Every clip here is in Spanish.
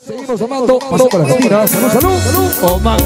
Seguimos amando, pasó para Argentina, salud, salud, salud. Oh, man.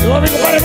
Llegó mi compadre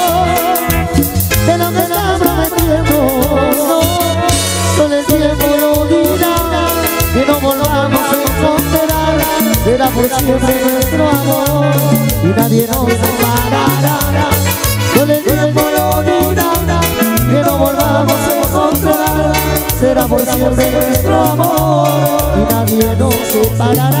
por siempre nuestro amor y nadie nos separará.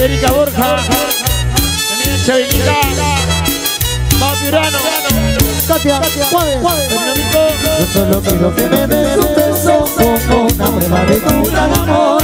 Erika Borja. Chavillita. Papirano. Katia, Dinamito. Yo solo quiero que me des un beso como una prueba de tu gran amor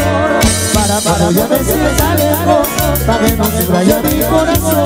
Para, para ya me sienta lejos, para que no se vaya mi corazón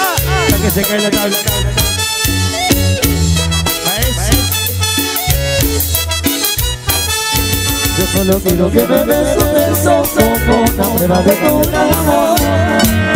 Hasta que se cae la tabla. Solo quiero que me des beso como una prueba de tu amor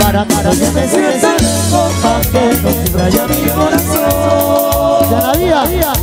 Para, para que me sienta lejos, para que se mi corazón Ya la vida,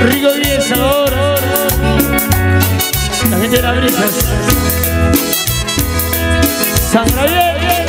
Rico bien, sabor. La gente de las brisas. San Javier.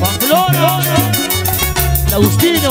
Pamplona. Agustino.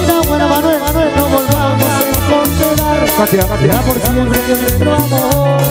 Será por siempre nuestro amor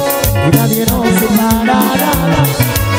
y nadie nos separará.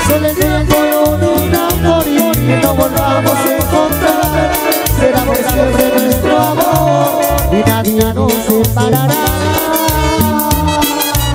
Solo el tiempo lo dirá, morir y no volvamos a encontrar. Será por siempre nuestro amor y nadie nos separará.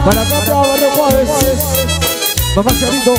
Para Katia Barrio Juárez. Mamá Charito.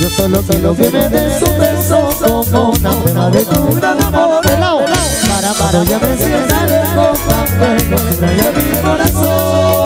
Yo solo quiero que me des un beso como una prueba de tu gran amor Para, para ya me sienta lejos para que no se traiga mi corazón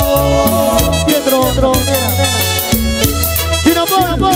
Pietro, Chino, pon, pon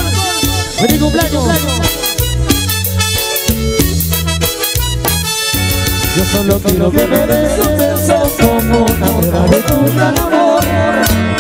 Feliz cumpleaños Yo solo quiero que me des un beso como una prueba de tu gran amor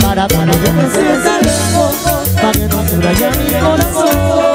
Para, para que me sienta lejos para que no se vaya mi corazón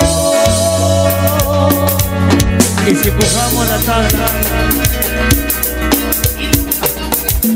Y si empujamos la tabla.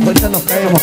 Ahorita nos caemos.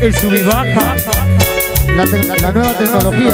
El subibaja. La, te- la nueva tecnología.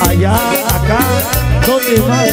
Allá, acá. ¿Dónde más?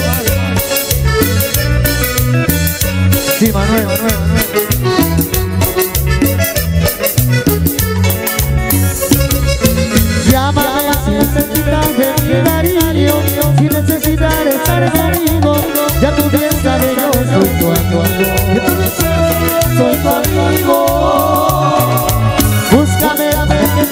Sí, Manuel, Manuel, Manuel.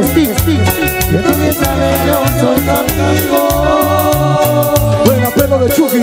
Yo Steve, Steve, ya tú bien sabes yo soy tu amigo. Buena pelo de Chucky.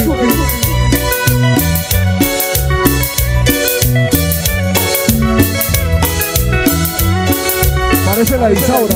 Parece la Isaura.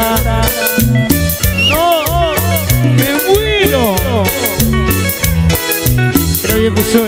¡No! ¡Me muero! Pero bien puso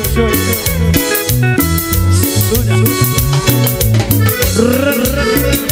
Llámame,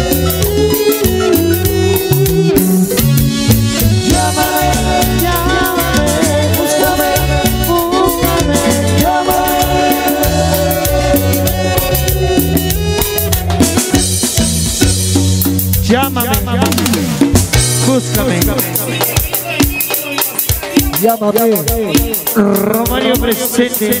Romario presente,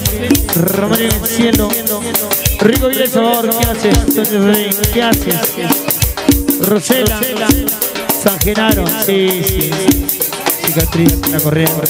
Romario en el cielo. Rico y el sabor, ¿qué haces? ¿qué haces? Rosela, San Genaro, sí, sí. Cicatriz, la.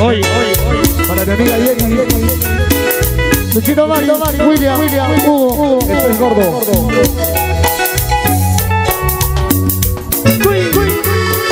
Hoy, hoy, hoy. Para mi amiga Jenny. Luchito Mario, William, William, Hugo, Hugo, Esto es gordo.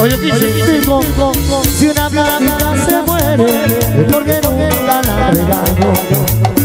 Oye, dice, Digo, si una blanca se muere, porque nunca la regalo.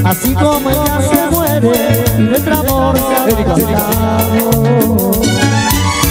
Así como ella se muere, nuestro amor se ha.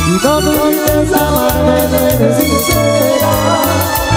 Y no dudes amarme, eres sincera.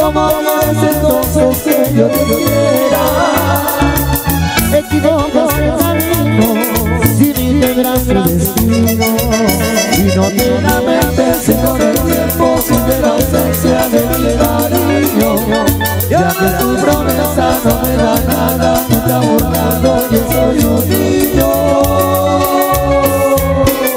Como es entonces que yo te quiera. Equivocas el camino, si mi tu destino.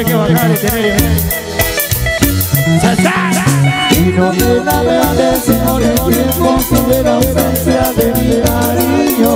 Lo deje bajar, tener. Y no te lamentes con el tiempo, sin la ausencia de mi cariño.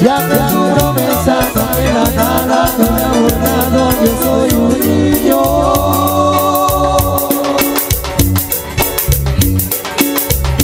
Ya que tu promesa no me da nada, no me ha burlado, yo soy un niño.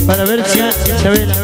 Para ver si se ve la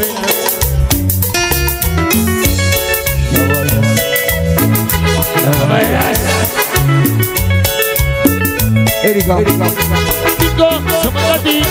Cinco, Zopatati,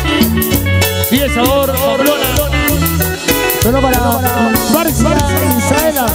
diez sabor. Solo para Marcia Isaela.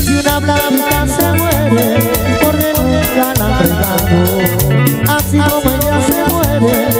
Si una blanca se muere, porque nunca la han regado. Así como ella se muere,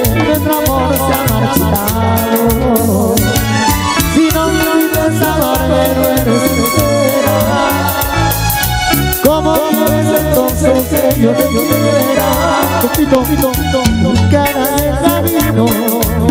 Cara de camino,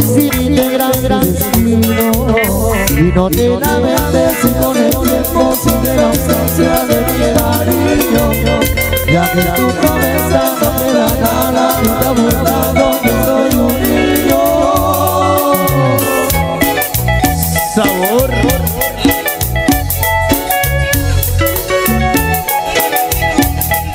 sin integrar gran destino. Y no te lamentes si con el tiempo sin la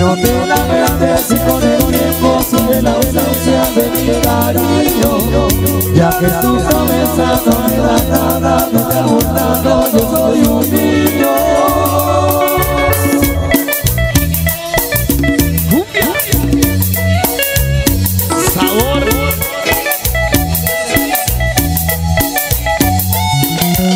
no te lamentes si con el tiempo sigue la ausencia de mi cariño Ya que tu promesa no me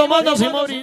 tomando, seguimos brindando.